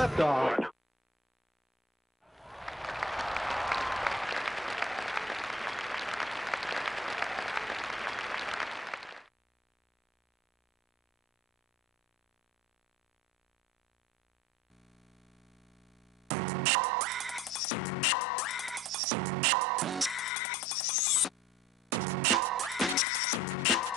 left off.